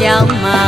ကြောင်းမှာ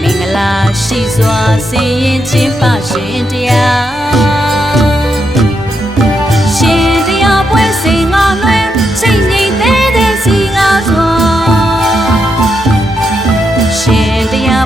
မင်္ဂလာရှိစွာဆင်းရင်ချင်း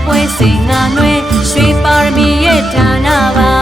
ပွဲစင်ငါနွဲရွှေပါရမီရဲ့ဌာနပါ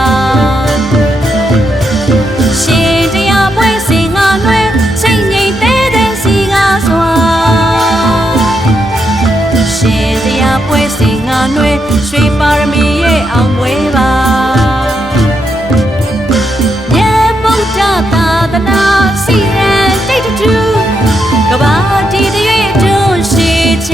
ရှင်တရားပွဲစင်ငါနွဲချိန်ငိမ့်တဲ့တဲ့စီကားစွာရှင်တရားပွဲစင်ငါနွဲရွှေပါရမီ